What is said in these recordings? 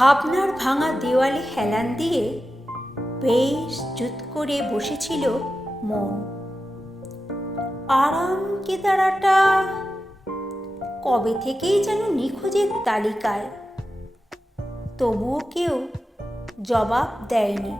ভাবনার ভাঙা দেওয়ালে হেলান দিয়ে বেশ জুত করে বসেছিল মন। আরাম কেদারাটা কবে থেকেই যেন নিখোঁজের তালিকায়। তবুও কেউ জবাব দেয়নি।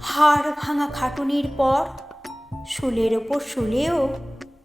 হাড় ভাঙা খাটুনির পর শুলের ওপর শুলেও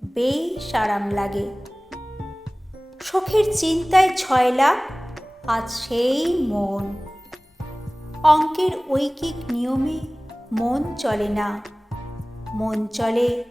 বেশ আরাম লাগে। শখের চিন্তায় ছয় লাখ আজ সেই মন। অঙ্কের ঐকিক নিয়মে মন চলে না। মন চলে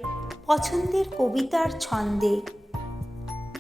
পছন্দের কবিতার ছন্দে।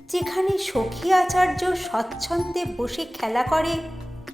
যেখানে সখী আচার্য স্বচ্ছন্দে বসে খেলা করে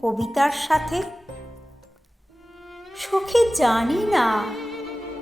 কবিতার সাথে। সখী জানি না,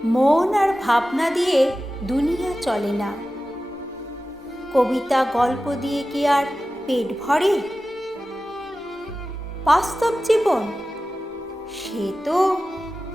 মন আর ভাবনা দিয়ে দুনিয়া চলে না। কবিতা গল্প দিয়ে কি আর পেট ভরে? বাস্তব জীবন? সে তো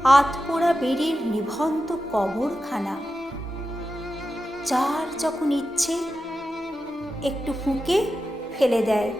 আতপোড়া বেরির নিভন্ত কবরখানা। যার যখন ইচ্ছে, একটু ফুঁকে ফেলে দেয়।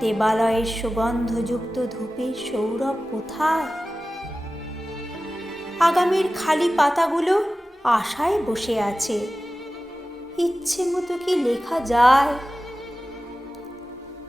দেবালয়ের সুগন্ধযুক্ত ধূপের সৌরভ কোথায়? আগামীর খালি পাতাগুলো আশায় বসে আছে। ইচ্ছে মতো কি লেখা যায়?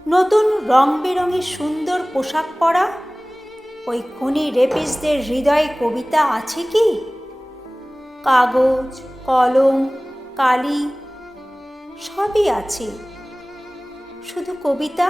নতুন রং বেরঙের সুন্দর পোশাক পরা? ওই খুনি রেপিসদের হৃদয়ে কবিতা আছে কি? কাগজ, কলম, কালি সবই আছে। শুধু কবিতা?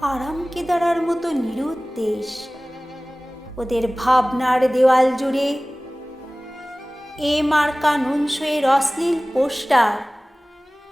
আরাম কেদারার মতো নিরুদ্দেশ। ওদের ভাবনার দেওয়াল জুড়ে এ মার্কা নুনশোয়ের অশ্লীল পোস্টার।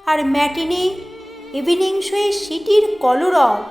আর ম্যাটিনে ইভিনিং শোয়ে সিটির কলরব,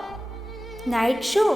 নাইট শো,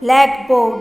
ব্ল্যাকবোর্ড,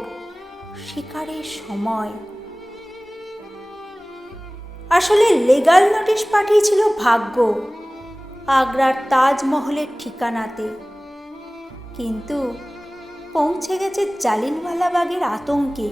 শিকারের সময়। আসলে লেগাল নোটিশ পাঠিয়েছিল ভাগ্য, আগ্রার তাজমহলের ঠিকানাতে। কিন্তু পৌঁছে গেছে জালিনওয়ালাবাগের আতঙ্কে।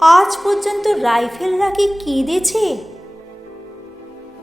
আজ পর্যন্ত রাইফেলরা কি কেঁদেছে?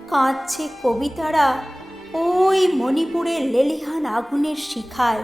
কাঁদছে কবিতারা ওই মণিপুরের লেলিহান আগুনের শিখায়।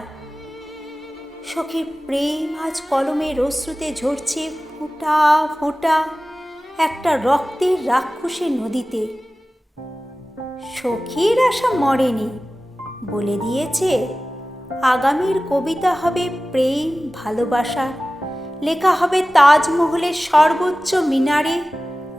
সখীর প্রেম আজ কলমের অশ্রুতে ঝরছে ফোঁটা ফোঁটা একটা রক্তের রাক্ষসে নদীতে। সখীর আশা মরেনি, বলে দিয়েছে, আগামীর কবিতা হবে প্রেম ভালোবাসা। লেখা হবে তাজমহলের সর্বোচ্চ মিনারে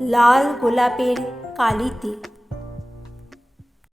লাল গোলাপের কালিতে।